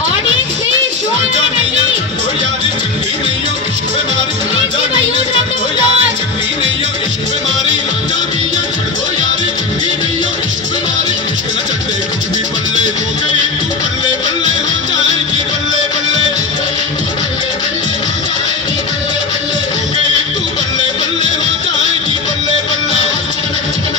Audience, please, show me.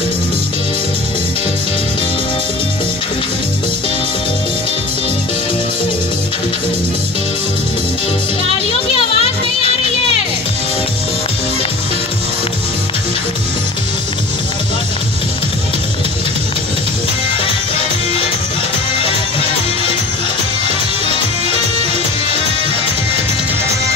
Bye.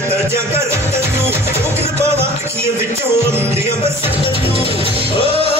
ਦਰਜਾ ਕਰ ਰੱਖਣ ਨੂੰ ਉਹ ਕਿਨ ਪਾਵਾ ਅੱਖੀਆਂ ਵਿੱਚੋਂ ਆਉਂਦੀਆਂ ਬਸੰਤ ਨੂੰ ਓ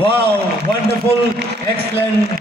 Wow, wonderful, excellent.